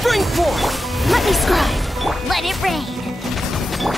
Spring forth! Let me scribe! Let it rain!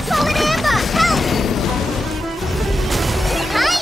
Cuilein-Anbar! Help! Hi!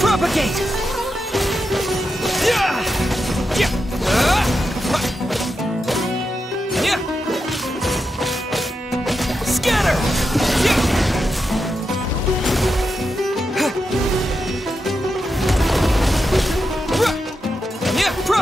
Propagate!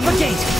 up a gate!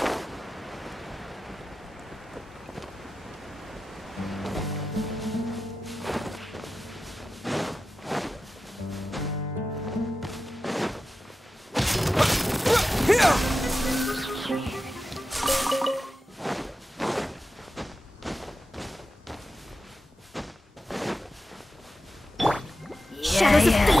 shadows of death.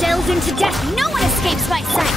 Delves into death, no one escapes my sight!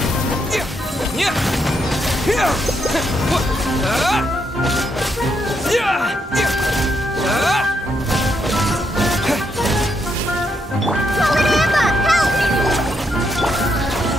Call it Amber! Help!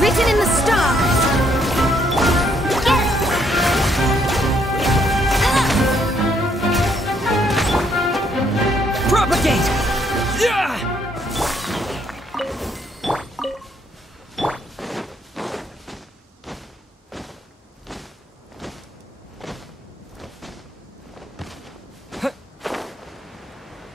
Written in the stars!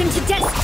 him to death!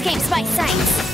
escapes my sight.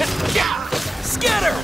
way. Yeah! Skitter!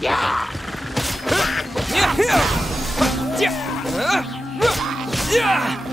Yeah! Yeah! Yeah! Yeah!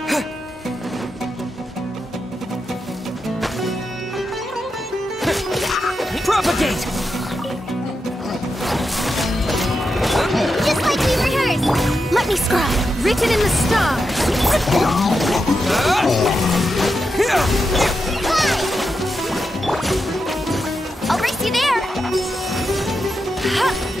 Huh!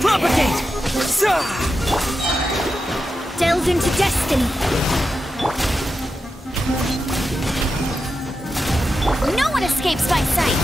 Propagate! Delve into destiny. No one escapes my sight.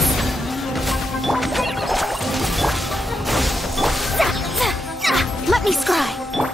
Let me scry.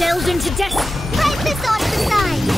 Yeah. Delve into death. Right this on the side.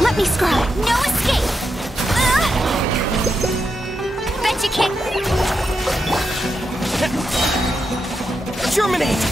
Let me scry. No escape. Uh. Bet you can't. Germinate!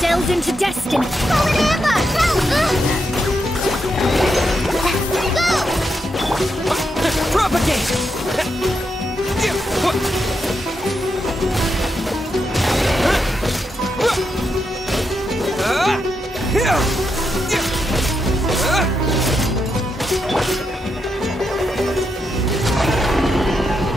Delve into destiny. Cuilein-Anbar. Go. Propagate!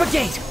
Propagate! Shadows